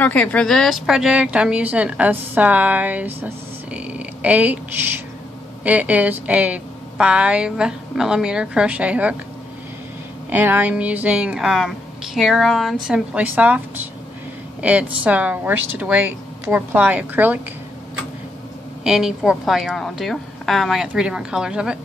Okay, for this project, I'm using a size, let's see, H. It is a 5 millimeter crochet hook. And I'm using um, Caron Simply Soft. It's uh, worsted weight 4 ply acrylic. Any 4 ply yarn will do. Um, I got three different colors of it.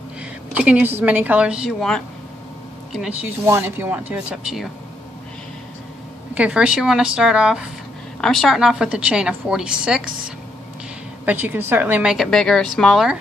But you can use as many colors as you want. You can just use one if you want to, it's up to you. Okay, first you want to start off I'm starting off with a chain of 46, but you can certainly make it bigger or smaller.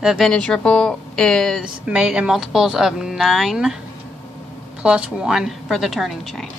The vintage ripple is made in multiples of 9 plus 1 for the turning chain.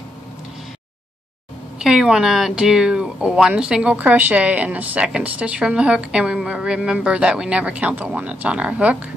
Okay, you want to do one single crochet in the second stitch from the hook, and we remember that we never count the one that's on our hook.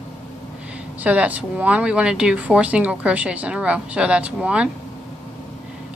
So that's one. We want to do four single crochets in a row. So that's one,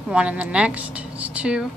one in the next, it's two,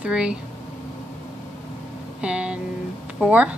three, and four.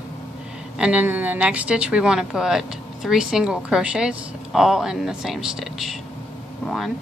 And then in the next stitch we want to put three single crochets all in the same stitch. One,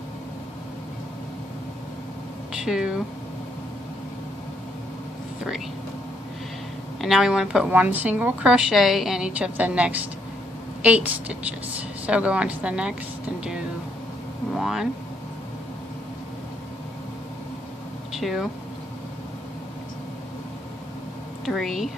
two, three. And now we want to put one single crochet in each of the next eight stitches. So go on to the next and do one, two, three,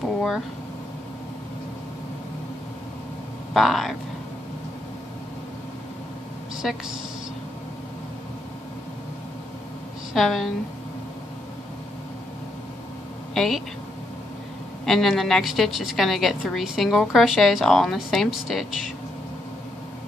four, five, six, seven, eight. And then the next stitch is going to get three single crochets all in the same stitch.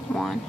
One,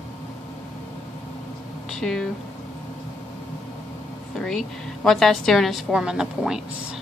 two, three. What that's doing is forming the points.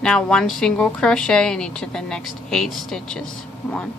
Now one single crochet in each of the next eight stitches. One,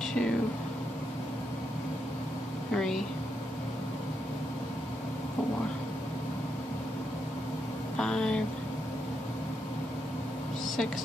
two, three, four, five, six,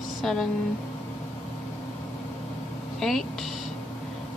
seven, eight,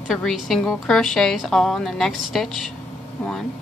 three single crochets all in the next stitch. One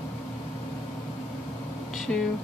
two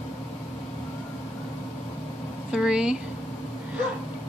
three.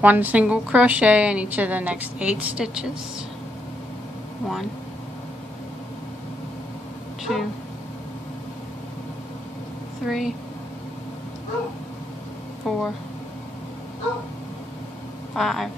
One single crochet in each of the next eight stitches. One two three four five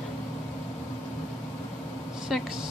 six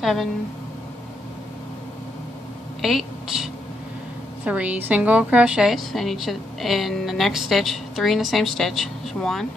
seven, eight, three single crochets in each of, in the next stitch, three in the same stitch. Just one,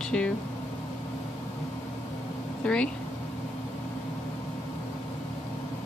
two, three.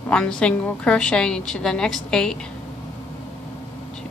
One single crochet in each of the next eight. Two,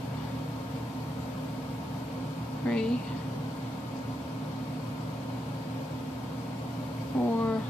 three, four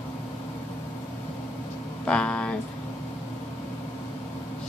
five,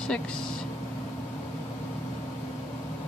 six,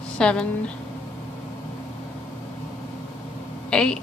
seven, eight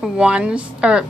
ones or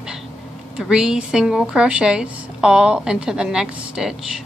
three single crochets all into the next stitch.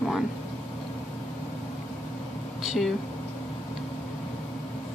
One, two,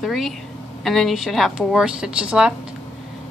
three, and then you should have four stitches left.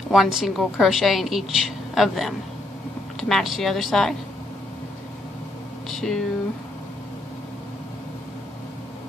One single crochet in each of them to match the other side. Two,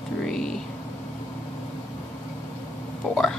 three, four.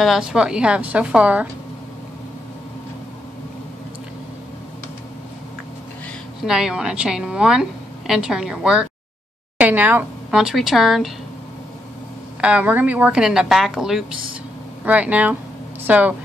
So that's what you have so far. So now you want to chain one and turn your work. Okay, now once we turned, uh, we're going to be working in the back loops right now. So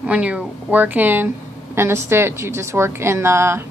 when you work in in the stitch you just work in the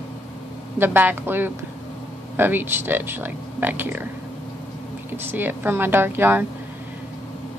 the back loop of each stitch like back here you can see it from my dark yarn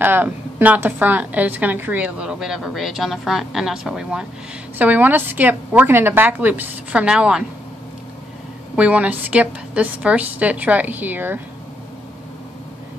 um, not the front. It's going to create a little bit of a ridge on the front and that's what we want. So we want to skip working in the back loops from now on we want to skip this first stitch right here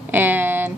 and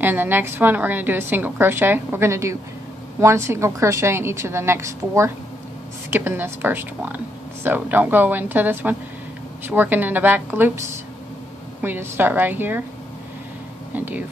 in the next one we're going to do a single crochet. We're going to do one single crochet in each of the next four skipping this first one. So don't go into this one. Just working in the back loops we just start right here and do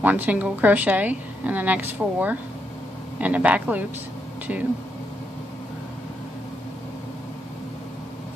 one single crochet in the next four in the back loops two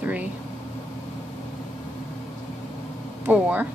three four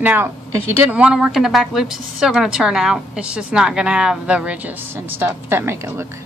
now, if you didn't want to work in the back loops, it's still going to turn out. It's just not going to have the ridges and stuff that make it look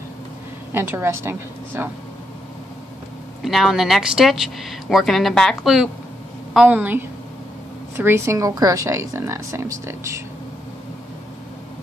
interesting. So, now in the next stitch, working in the back loop only, three single crochets in that same stitch.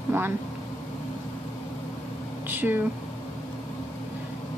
One, two,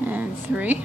and three.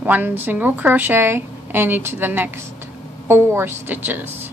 One single crochet in each of the next four stitches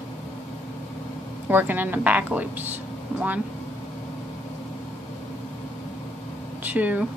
working in the back loops. One, two,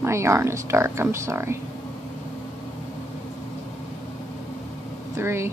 my yarn is dark, I'm sorry. Three,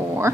four.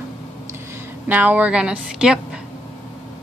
Now we're going to skip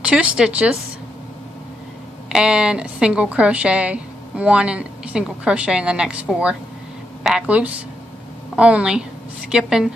two stitches and single crochet one and single crochet in the next four. Back loops only skipping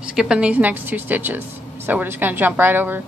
skipping these next two stitches. So we're just going to jump right over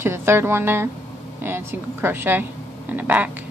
to the third one there and single crochet in the back.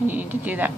And you need to do that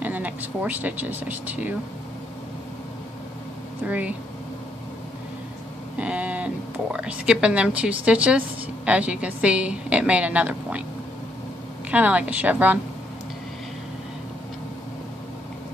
in the next four stitches. There's two three and four. Skipping them two stitches as you can see it made another point. Kind of like a chevron.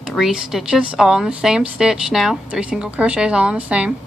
Three stitches all in the same stitch now. Three single crochets all in the same.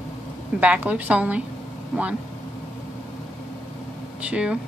Back loops only. One. Two.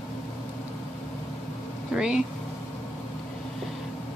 Three.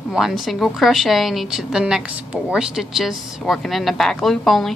One single crochet in each of the next four stitches working in the back loop only.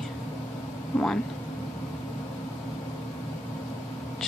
One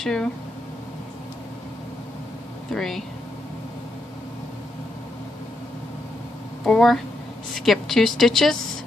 two three four skip two stitches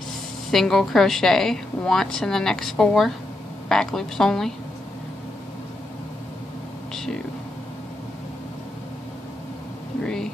single crochet once in the next four back loops only two three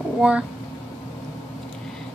four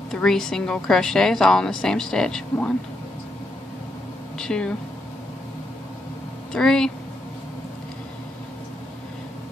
three single crochets all in the same stitch one two three.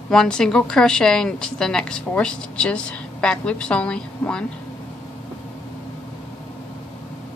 One single crochet into the next four stitches. Back loops only. One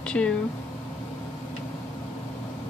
two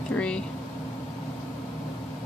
three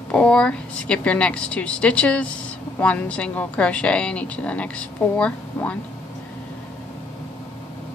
four. Skip your next two stitches. One single crochet in each of the next four. One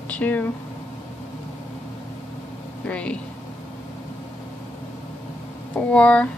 two three four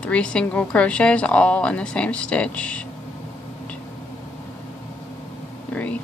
three single crochets all in the same stitch. Two, three.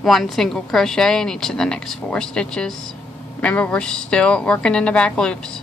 One single crochet in each of the next four stitches. Remember we're still working in the back loops.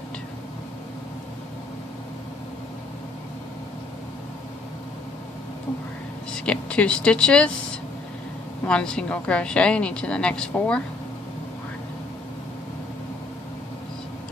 Skip two stitches. One single crochet in each of the next four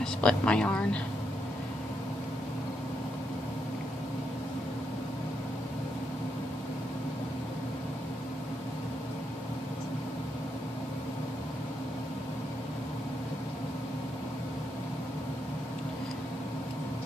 split my yarn.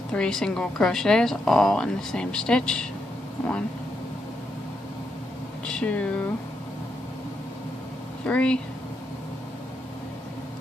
Three single crochets all in the same stitch. One, two, three,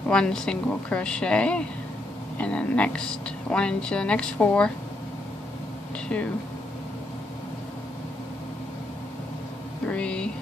one single crochet and then next one into the next four. Two. Three.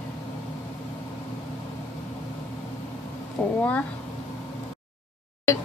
Four.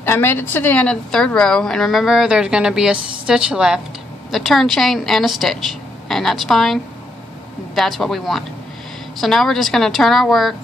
I made it to the end of the third row and remember there's going to be a stitch left. The turn chain and a stitch. And that's fine. That's what we want. So now we're just going to turn our work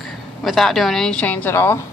without doing any chains at all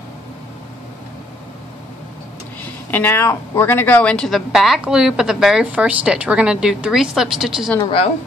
and now we're going to go into the back loop of the very first stitch. We're going to do three slip stitches in a row.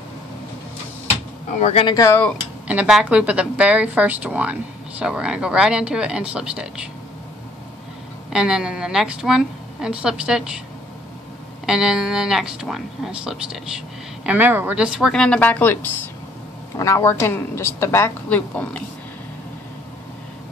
And we're going to go in the back loop of the very first one. So we're going to go right into it and slip stitch. And then in the next one and slip stitch. And then in the next one and slip stitch. And remember, we're just working in the back loops. We're not working just the back loop only.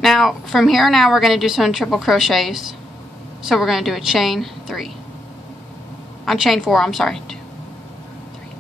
Now, from here now, we're going to do some triple crochets. So we're going to do a chain three. On chain four, I'm sorry. Two, three.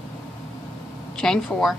Chain four.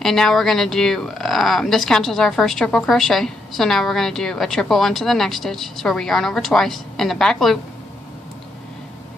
And now we're going to do, um, this counts as our first triple crochet. So now we're going to do a triple into the next stitch. So we yarn over twice in the back loop.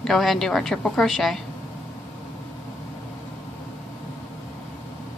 Go ahead and do our triple crochet.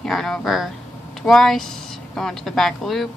Yarn over twice, go into the back loop,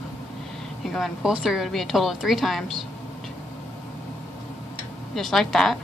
and go ahead and pull through. It'll be a total of three times. Just like that.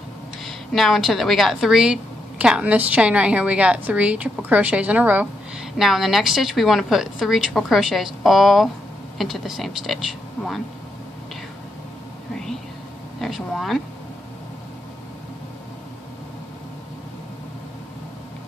Now into that we got three, counting this chain right here, we got three triple crochets in a row. Now in the next stitch we want to put three triple crochets all into the same stitch. One, two, three. There's one.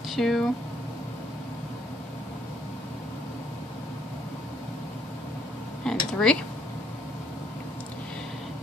Two. And three.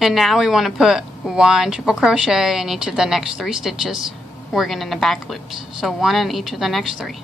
And now we want to put one triple crochet in each of the next three stitches working in the back loops. So one in each of the next three.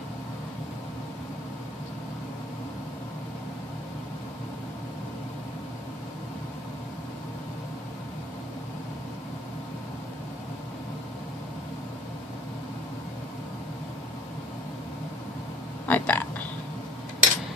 like that.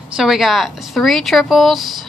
So we got three triples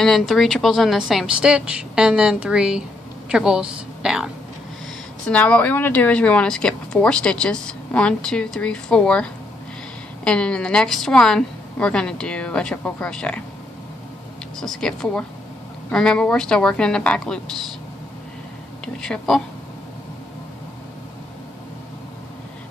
and then three triples in the same stitch and then three triples down. So now what we want to do is we want to skip four stitches. One, two, three, four. And then in the next one, we're going to do a triple crochet. So skip four. Remember, we're still working in the back loops. Do a triple.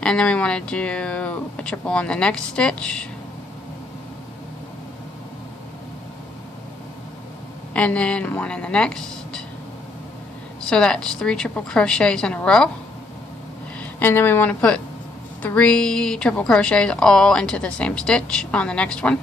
and then we want to do a triple on the next stitch and then one in the next. So that's three triple crochets in a row. And then we want to put three triple crochets all into the same stitch on the next one.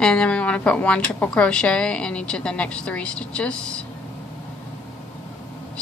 And then we want to put one triple crochet in each of the next three stitches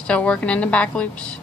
still working in the back loops.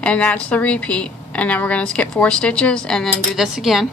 And that's the repeat. And then we're going to skip four stitches and then do this again.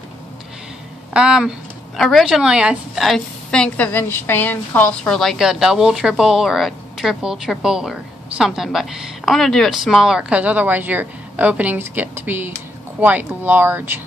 Um, originally I, th I think the vintage fan calls for like a double triple or a triple triple or something but I want to do it smaller because otherwise your openings get to be quite large.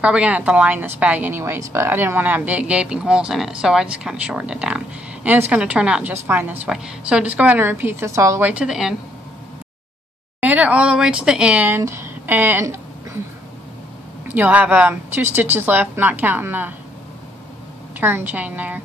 Probably gonna have to line this bag anyways but I didn't want to have big gaping holes in it so I just kind of shortened it down. And it's going to turn out just fine this way. So just go ahead and repeat this all the way to the end. Made it all the way to the end and you'll have um, two stitches left not counting the turn chain there.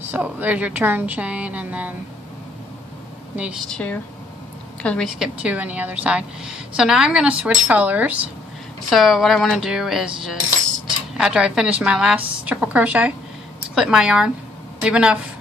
So there's your turn chain and then these two because we skipped two on the other side. So now I'm going to switch colors. So what I want to do is just, after I finish my last triple crochet, clip my yarn, leave enough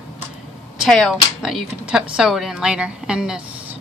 tail that you can sew it in later, and this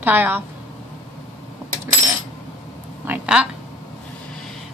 tie off like that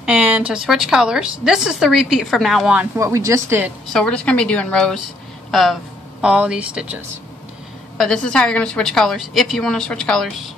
and to switch colors. This is the repeat from now on, what we just did. So we're just going to be doing rows of all these stitches. But this is how you're going to switch colors, if you want to switch colors.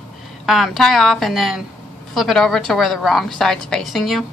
Um, tie off and then flip it over to where the wrong side's facing you.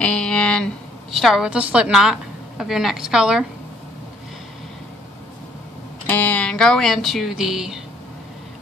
And start with a slip knot of your next color. And go into the,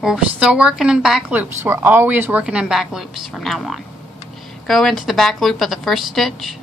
we're still working in back loops. We're always working in back loops from now on go into the back loop of the first stitch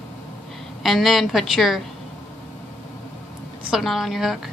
and then put your slip knot on your hook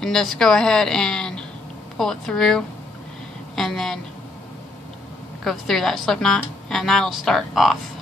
and just go ahead and pull it through and then go through that slip knot and that'll start off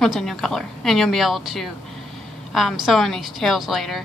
with a new color and you'll be able to um, sew in these tails later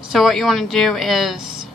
So what you want to do is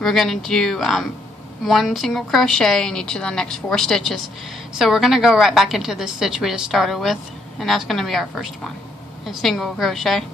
we're going to do um, one single crochet in each of the next four stitches. So we're going to go right back into the stitch we just started with and that's going to be our first one. A single crochet.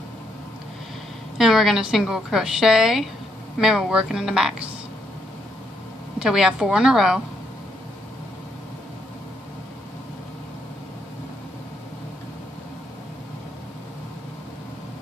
And we're going to single crochet. Remember we're working in the backs until we have four in a row.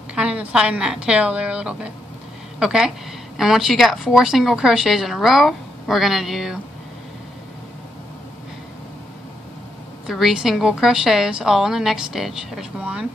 Kind of just hiding that tail there a little bit. Okay, and once you got four single crochets in a row, we're going to do three single crochets all in the next stitch. There's one,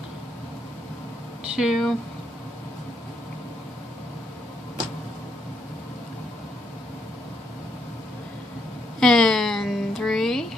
two, three.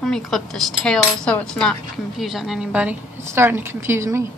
Let me clip this tail so it's not confusing anybody. It's starting to confuse me.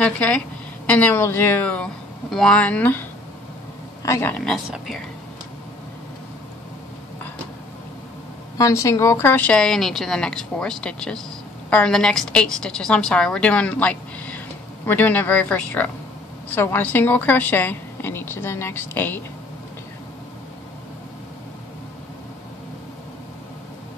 Okay, and then we'll do one. I got a mess up here. one single crochet in each of the next four stitches or in the next eight stitches I'm sorry we're doing like we're doing the very first row so one single crochet in each of the next eight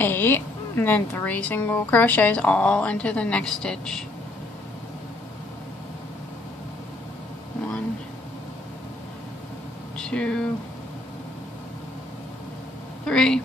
eight and then three single crochets all into the next stitch. One two three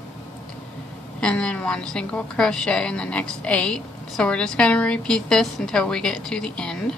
and then one single crochet in the next eight. So we're just going to repeat this until we get to the end.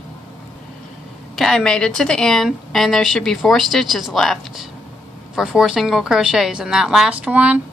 Okay I made it to the end and there should be four stitches left for four single crochets. And that last one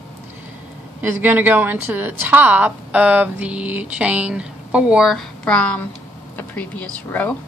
is going to go into the top of the chain 4 from the previous row.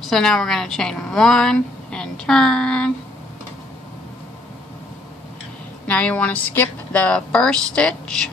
So now we're going to chain 1 and turn. Now you want to skip the first stitch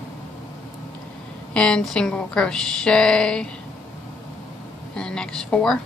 and single crochet in the next 4.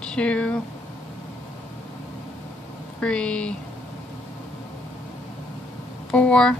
Two, three, four.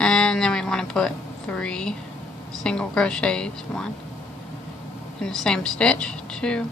And then we want to put three single crochets one. In the same stitch two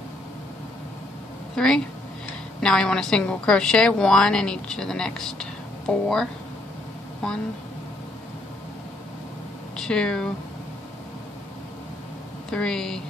three. Now we want to single crochet one in each of the next four. One two three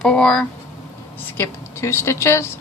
four. Skip two stitches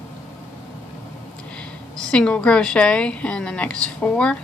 single crochet in the next four.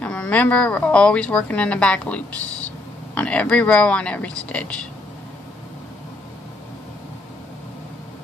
And remember we're always working in the back loops on every row on every stitch.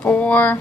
Four.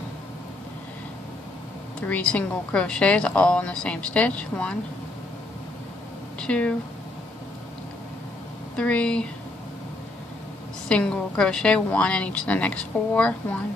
Three single crochets all in the same stitch. One. Two. Three. Single crochet one in each of the next four. One.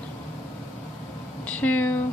Two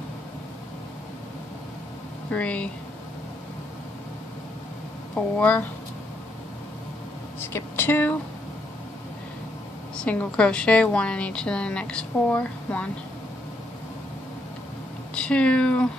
three, four, skip two, single crochet, one in each of the next four, one, two,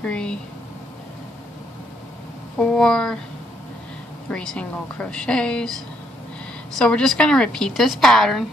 three, four, three single crochets. So we're just going to repeat this pattern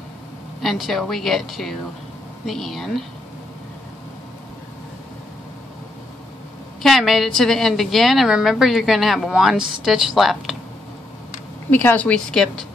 until we get to the end. Okay, I made it to the end again, and remember you're going to have one stitch left because we skipped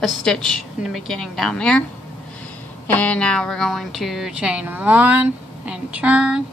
a stitch in the beginning down there. And now we're going to chain one and turn.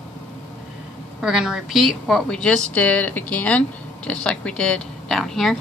We're going to repeat what we just did again, just like we did down here.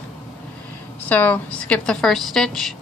So skip the first stitch,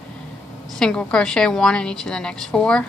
single crochet one in each of the next four.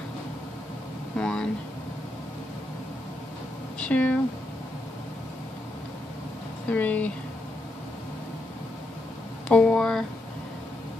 One, two, three, four,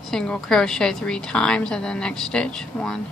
single crochet three times in the next stitch. One,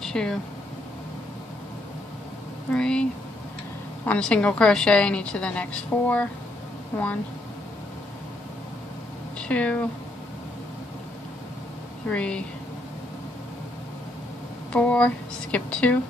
two, three. One single crochet in each of the next four. One, two, three, four, skip two,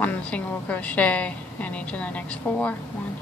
one single crochet in each of the next four. one,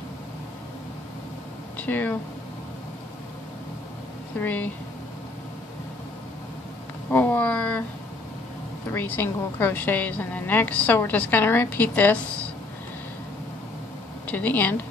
two, three, four, three single crochets in the next. So we're just going to repeat this to the end.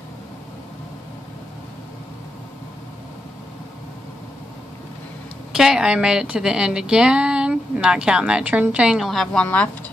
Okay, I made it to the end again. Not counting that turn chain, you'll have one left.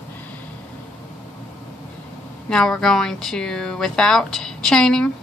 Now we're going to, without chaining,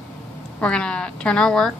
we're going to turn our work.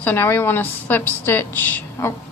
So now we want to slip stitch oh,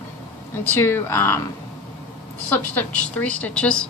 into um, slip stitch three stitches.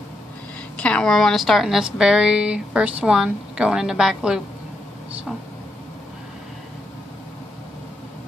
Count where we want to start in this very first one, going in the back loop. So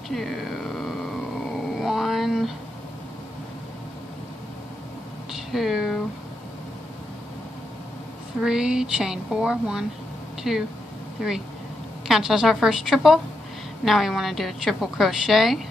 do one, two, three, chain four, one, two, three. Counts as our first triple. Now we want to do a triple crochet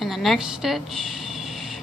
in the next stitch.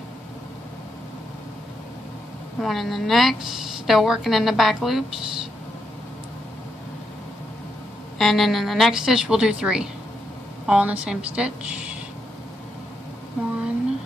One in the next, still working in the back loops. And then in the next stitch we'll do three. All in the same stitch. One.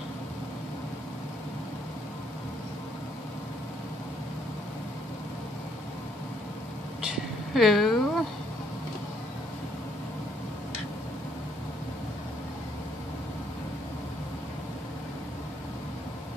Two.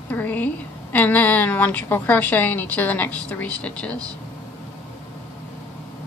Three. And then one triple crochet in each of the next three stitches.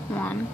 One.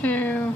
Two.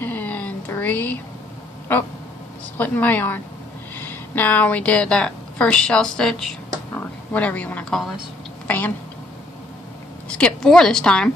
And three. Oh, splitting my yarn. Now we did that first shell stitch, or whatever you want to call this, fan. Skip four this time.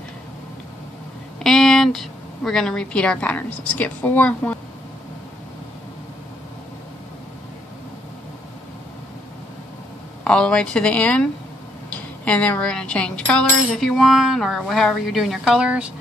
And we're going to repeat our pattern. So skip four, one, all the way to the end. And then we're going to change colors if you want, or however you're doing your colors.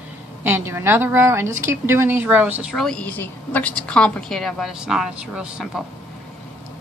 And do another row, and just keep doing these rows. It's really easy. It looks complicated, but it's not. It's real simple.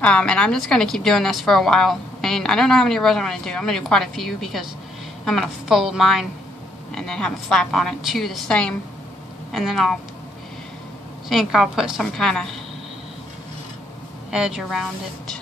Um, and I'm just going to keep doing this for a while. And I don't know how many rows I'm going to do. I'm going to do quite a few because I'm going to fold mine and then have a flap on it too the same. And then I'll think I'll put some kind of edge around it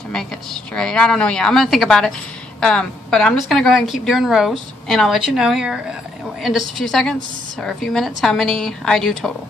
to make it straight. I don't know yet. I'm gonna think about it. Um, but I'm just gonna go ahead and keep doing rows. And I'll let you know here uh, in just a few seconds or a few minutes how many I do total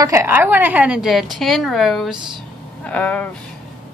okay I went ahead and did 10 rows of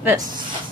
this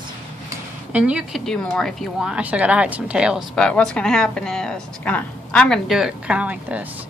and you could do more if you want. I still gotta hide some tails, but what's gonna happen is it's gonna, I'm gonna do it kind of like this.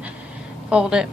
Fold it.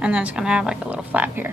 And then it's gonna have like a little flap here.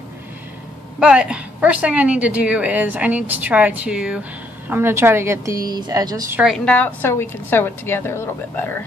But first thing I need to do is I need to try to, I'm gonna try to get these edges straightened out so we can sew it together a little bit better.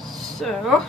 So,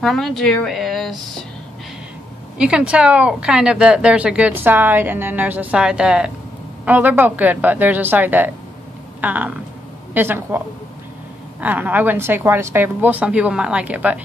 what I'm gonna do is you can tell kind of that there's a good side and then there's a side that, well, they're both good, but there's a side that um, isn't quite, I don't know, I wouldn't say quite as favorable. Some people might like it, but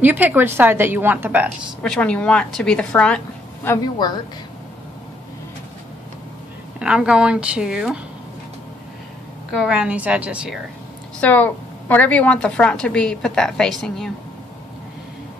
you pick which side that you want the best, which one you want to be the front of your work. And I'm going to go around these edges here. So whatever you want the front to be, put that facing you.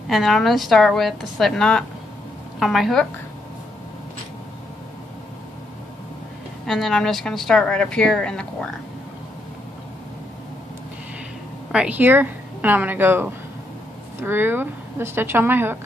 And then I'm going to start with the slip knot on my hook. And then I'm just going to start right up here in the corner. Right here, and I'm going to go through the stitch on my hook.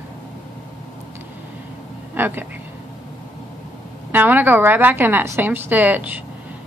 Okay. Now I'm going to go right back in that same stitch,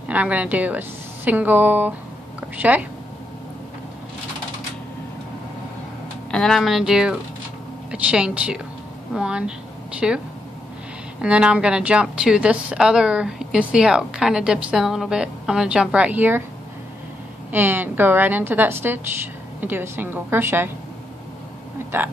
and I'm going to do a single crochet. And then I'm going to do a chain two. One, two. And then I'm going to jump to this other, you can see how it kind of dips in a little bit. I'm going to jump right here and go right into that stitch and do a single crochet like that.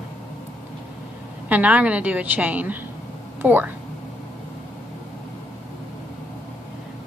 And now I'm going to do a chain four.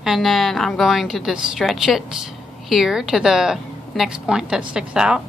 and then I'm going to just stretch it here to the next point that sticks out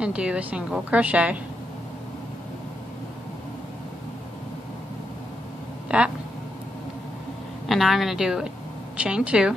and do a single crochet that. And now I'm going to do a chain two.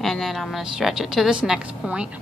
And then I'm going to stretch it to this next point.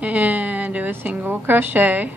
And do a single crochet.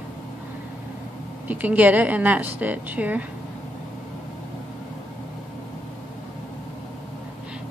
If you can get it in that stitch here.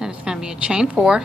And it's going to be a chain four.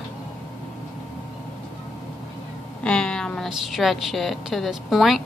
And I'm going to stretch it to this point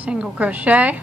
single crochet.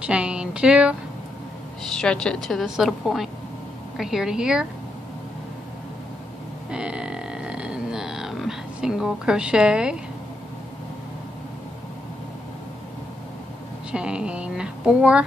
Chain two. Stretch it to this little point right here to here. And um, single crochet. Chain four.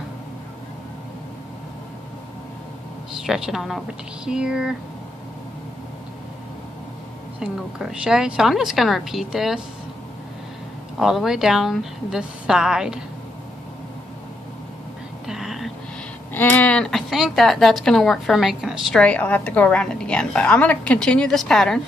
Stretch it on over to here. Single crochet. So I'm just going to repeat this all the way down this side and I think that that's going to work for making it straight. I'll have to go around it again. But I'm going to continue this pattern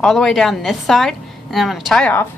all the way down this side. And I'm going to tie off.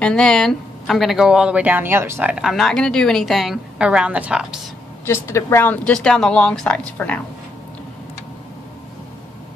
And then I'm going to go all the way down the other side. I'm not going to do anything around the tops. Just around, just down the long sides for now.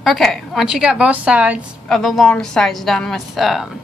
Okay, once you got both sides of the long sides done with um,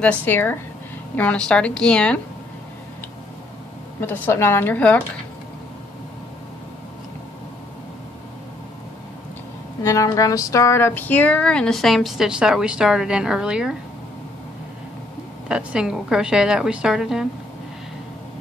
this here, you want to start again with a slip knot on your hook. And then I'm going to start up here in the same stitch that we started in earlier. That single crochet that we started in.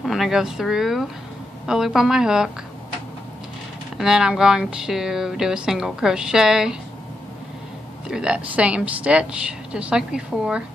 I'm going to go through a loop on my hook. And then I'm going to do a single crochet through that same stitch, just like before.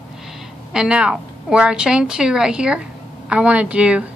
And now, where I chain two right here, I want to do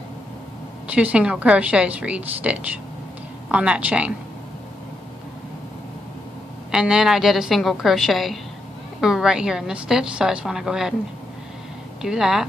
two single crochets for each stitch on that chain. And then I did a single crochet right here in this stitch so I just want to go ahead and do that.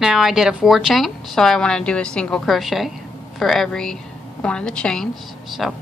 Now I did a four chain so I want to do a single crochet for every one of the chains. So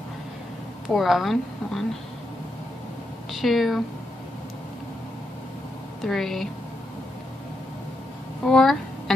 four of them one two three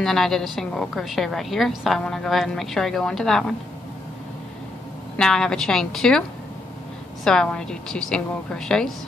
and then I did a single crochet right here so I want to go ahead and make sure I go into that one now I have a chain two so I want to do two single crochets.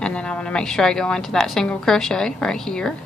And then I want to make sure I go into that single crochet right here.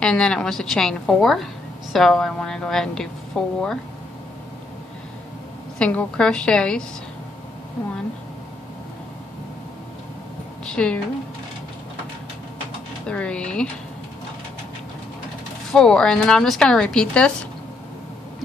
And then it was a chain four. So I want to go ahead and do four single crochets. One, two, three, four. And then I'm just going to repeat this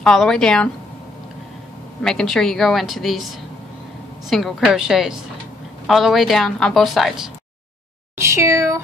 all the way down making sure you go into these single crochets all the way down on both sides. Shoe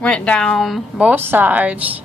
went down both sides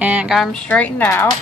and got them straightened out.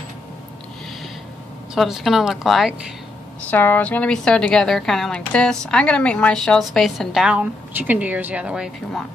That's what it's going to look like. So it's going to be sewed together kind of like this. I'm going to make my shell spacing down, but you can do yours the other way if you want.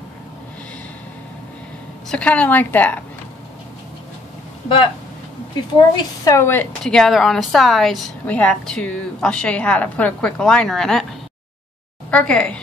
So kind of like that. But before we sew it together on the sides, we have to, I'll show you how to put a quick liner in it. Okay,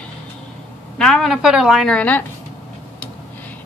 now I'm going to put a liner in it.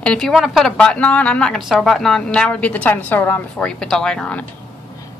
And if you want to put a button on, I'm not going to sew a button on, now would be the time to sew it on before you put the liner on it.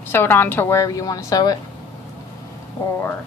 Sew it on to wherever you want to sew it. Or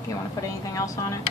if you want to put anything else on it.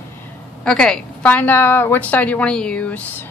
Okay, find out which side you want to use.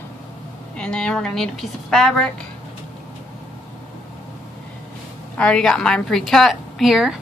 And then we're going to need a piece of fabric. I already got mine pre-cut here.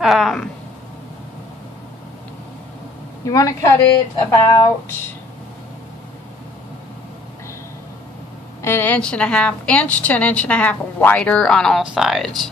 Um, you want to cut it about an inch and a half, inch to an inch and a half wider on all sides.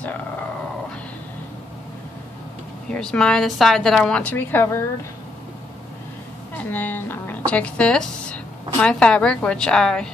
So, here's my, the side that I want to be covered. And then I'm going to take this my fabric, which I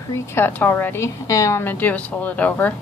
pre-cut already, and what I'm going to do is fold it over.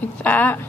Like that.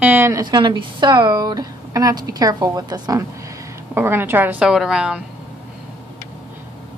and it's going to be sewed. I'm going to have to be careful with this one. But we're going to try to sew it around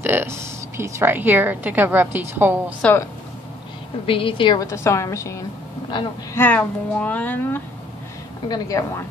this piece right here to cover up these holes. So it would be easier with the sewing machine. But I don't have one. I'm going to get one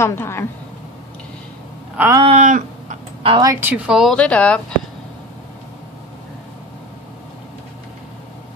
sometime. Um, I like to fold it up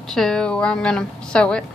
to where I'm going to sew it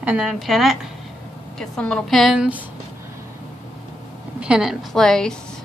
and then pin it. Get some little pins, pin it in place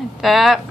like that.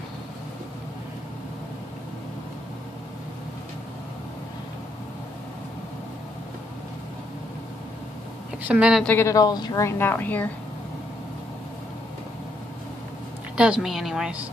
Takes a minute to get it all straightened out here. It does me anyways.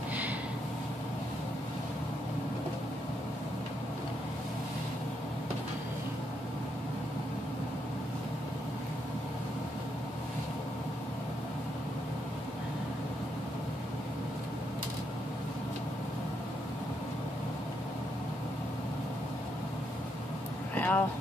Well,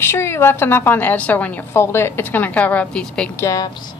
make sure you left enough on the edge so when you fold it, it's going to cover up these big gaps.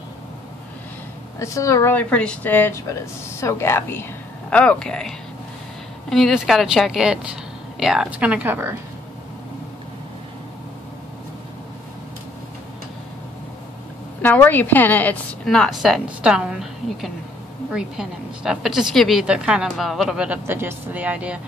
This is a really pretty stitch, but it's so gappy. Okay. And you just got to check it. Yeah, it's going to cover. Now where you pin it, it's not set in stone. You can repin it and stuff. But just give you the kind of a little bit of the gist of the idea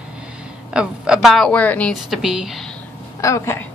of about where it needs to be. Okay.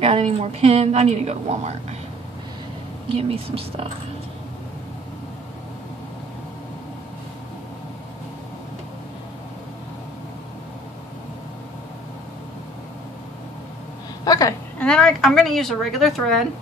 Got any more pins? I need to go to Walmart. Get me some stuff. Okay, and then I, I'm going to use a regular thread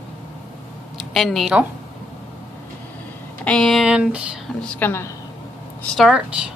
and needle. And I'm just going to start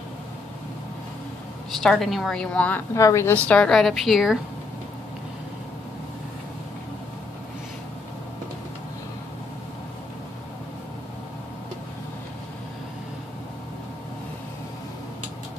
start anywhere you want. Probably just start right up here.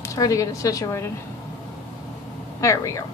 It's hard to get it situated. There we go.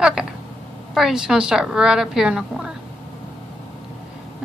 Okay. Probably just going to start right up here in the corner.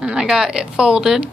And I got it folded.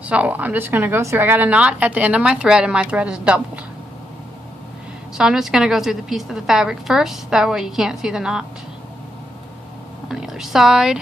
So I'm just going to go through. I got a knot at the end of my thread and my thread is doubled. So I'm just going to go through the piece of the fabric first. That way you can't see the knot on the other side.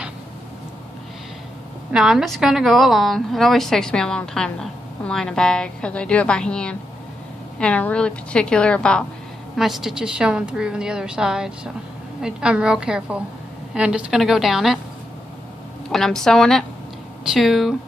Now I'm just going to go along. It always takes me a long time to line a bag because I do it by hand. And I'm really particular about my stitches showing through on the other side. So I, I'm real careful. And I'm just going to go down it. And I'm sewing it to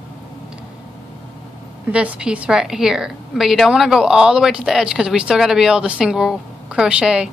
this piece right here. But you don't want to go all the way to the edge because we still got to be able to single crochet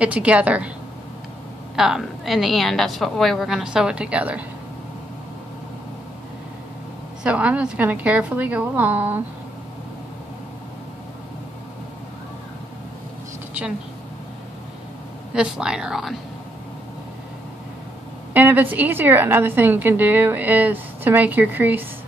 it together. Um, in the end, that's what way we're going to sew it together. So I'm just going to carefully go along. Stitching this liner on. And if it's easier, another thing you can do is to make your crease,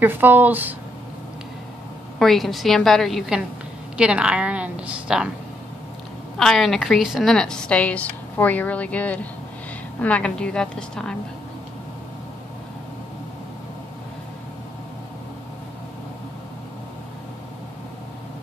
your folds where you can see them better, you can get an iron and just um, iron the crease and then it stays for you really good. I'm not going to do that this time.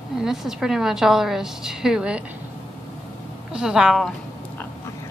And this is pretty much all there is to it. This is how,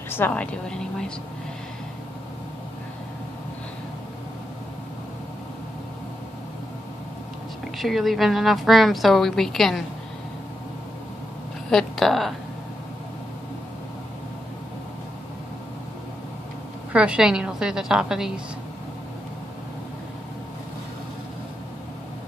this is how I do it anyways. Just make sure you're leaving enough room so we can put the crochet needle through the top of these.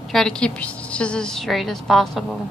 Try to keep your stitches as straight as possible.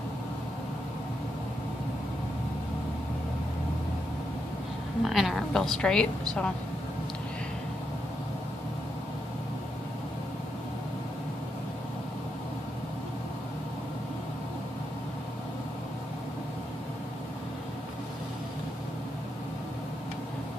Mine aren't real straight, so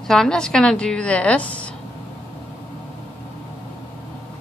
So I'm just going to do this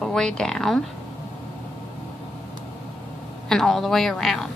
all the way down. and all the way around.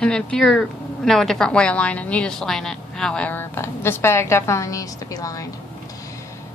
And if you're know a different way of lining, you just line it however, but this bag definitely needs to be lined.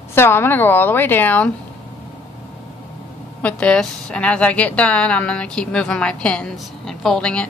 So I'm going to go all the way down with this, and as I get done, I'm going to keep moving my pins and folding it.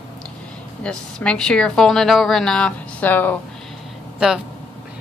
Just make sure you're folding it over enough so the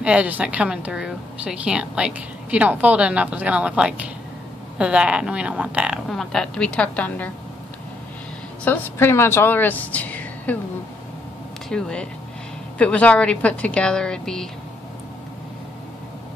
edge isn't coming through, so you can't, like, if you don't fold it enough, it's going to look like that, and we don't want that. We want that to be tucked under. So that's pretty much all there is to, to it. If it was already put together, it'd be,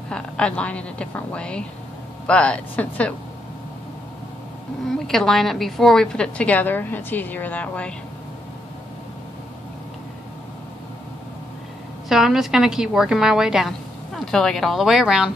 uh, I'd line it a different way. But since it, we could line it before we put it together, it's easier that way. So I'm just going to keep working my way down until I get all the way around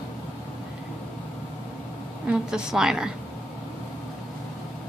with this liner.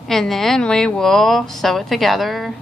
And then we will sew it together,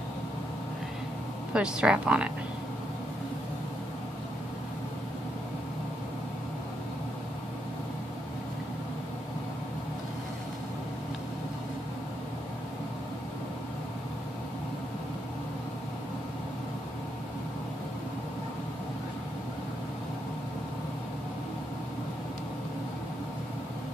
put a strap on it.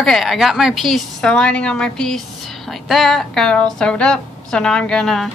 Okay, I got my piece, the lining on my piece like that. Got it all sewed up. So now I'm going to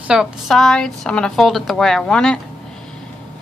sew up the sides. I'm going to fold it the way I want it.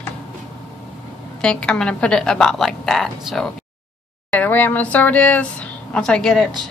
I think I'm going to put it about like that. So okay, the way I'm going to sew it is, once I get it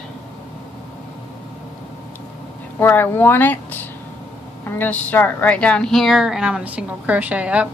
where I want it, I'm going to start right down here and I'm going to single crochet up.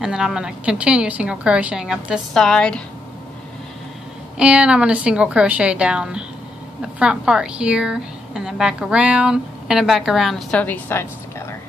And then I'm going to continue single crocheting up this side and I'm going to single crochet down the front part here and then back around and then back around and sew these sides together.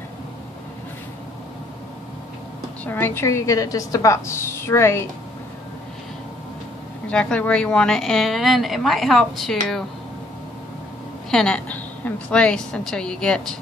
So make sure you get it just about straight exactly where you want it and it might help to pin it in place until you get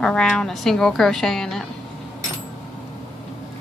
around a single crochet in it.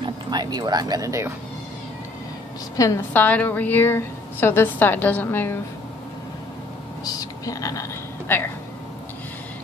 That might be what I'm going to do. Just pin the side over here so this side doesn't move. Just pin it. There.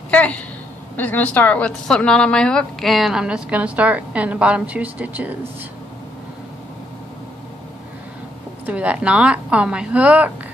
Okay. I'm just going to start with the slip knot on my hook and I'm just going to start in the bottom two stitches. Pull through that knot on my hook.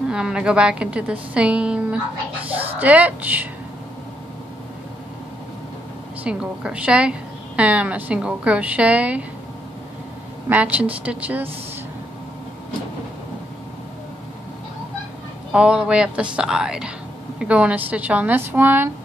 And I'm going to go back into the same stitch. Single crochet. And a single crochet matching stitches all the way up the side. I go in a stitch on this one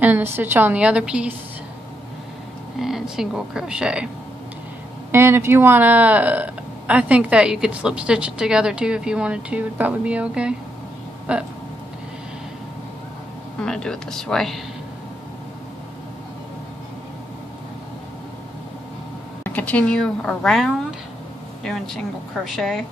and the stitch on the other piece and single crochet. And if you want to, I think that you could slip stitch it together too if you wanted to, it'd probably be okay. But I'm going to do it this way. Continue around doing single crochet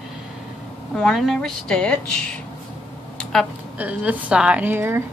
one in every stitch up this side here.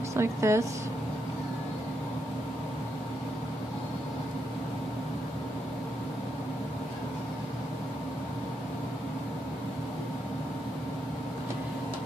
Just like this.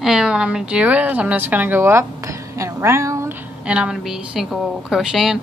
And what I'm going to do is I'm just going to go up and around and I'm going to be single crocheting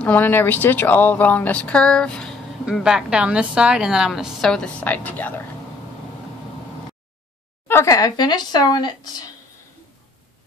one in every stitch all along this curve back down this side and then I'm going to sew this side together. Okay, I finished sewing it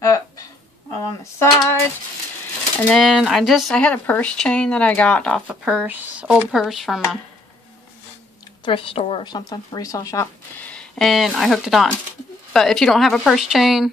up along the side and then I just, I had a purse chain that I got off a purse, old purse from a thrift store or something, resale shop, and I hooked it on. But if you don't have a purse chain,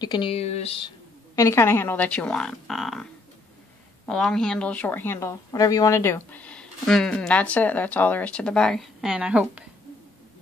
you can use any kind of handle that you want. Um, a long handle, short handle, whatever you want to do. Mm, that's it. That's all there is to the bag. And I hope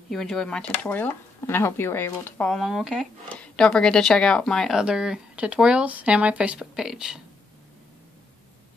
you enjoyed my tutorial and I hope you were able to follow along okay. Don't forget to check out my other tutorials and my Facebook page.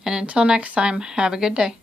And until next time, have a good day.